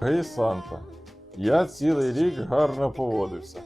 Гей Санта, я цілий рік гарно поводився.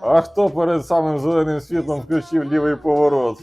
А хто перед самим зеленим світлом включив лівий поворот?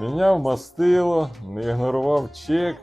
Міняв мастило, не ігнорував чек,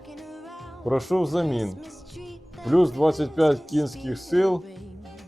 прошу взамін. Плюс 25 кінських сил,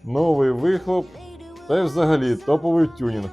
новий вихлоп та й взагалі топовий тюнінг.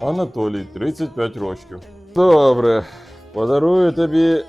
Анатолій, 35 років. Добре, подарую тобі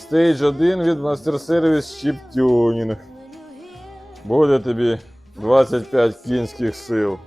стейдж 1 від Service Chip Tuning. Буде тобі 25 кінських сил.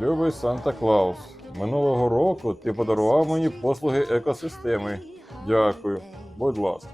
Любий Санта Клаус, минулого року ти подарував мені послуги екосистеми. Дякую, будь ласка.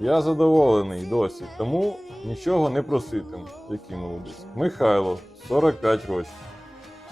Я задоволений досі, тому нічого не проситиму. Який молодець. Михайло, 45 років.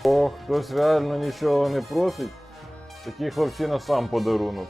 О, хтось реально нічого не просить. Такий хлопчина сам подарунок.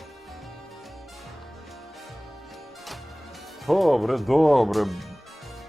Добре, добре.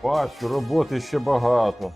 Бачу, роботи ще багато.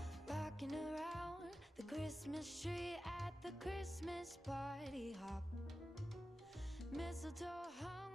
Mistletoe hung